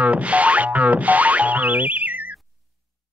嗯嗯嗯